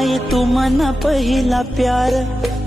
तू मना पहिला प्यार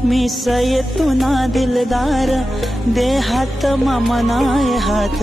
मी सये तू ना दिलदार. दे हात मनाय हात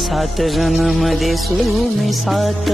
सात जन्म देसू मी सात.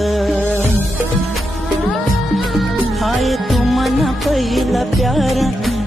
आय तू मना पहिला प्यार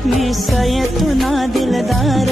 मी सये तू ना दिलदार.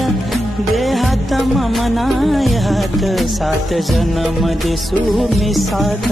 दे हात मनाय हात सात जन्म देसू मी साथ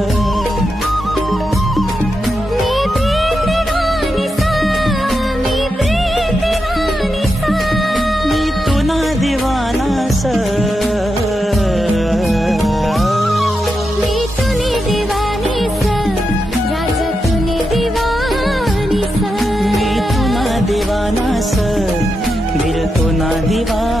दिल को ना दीवार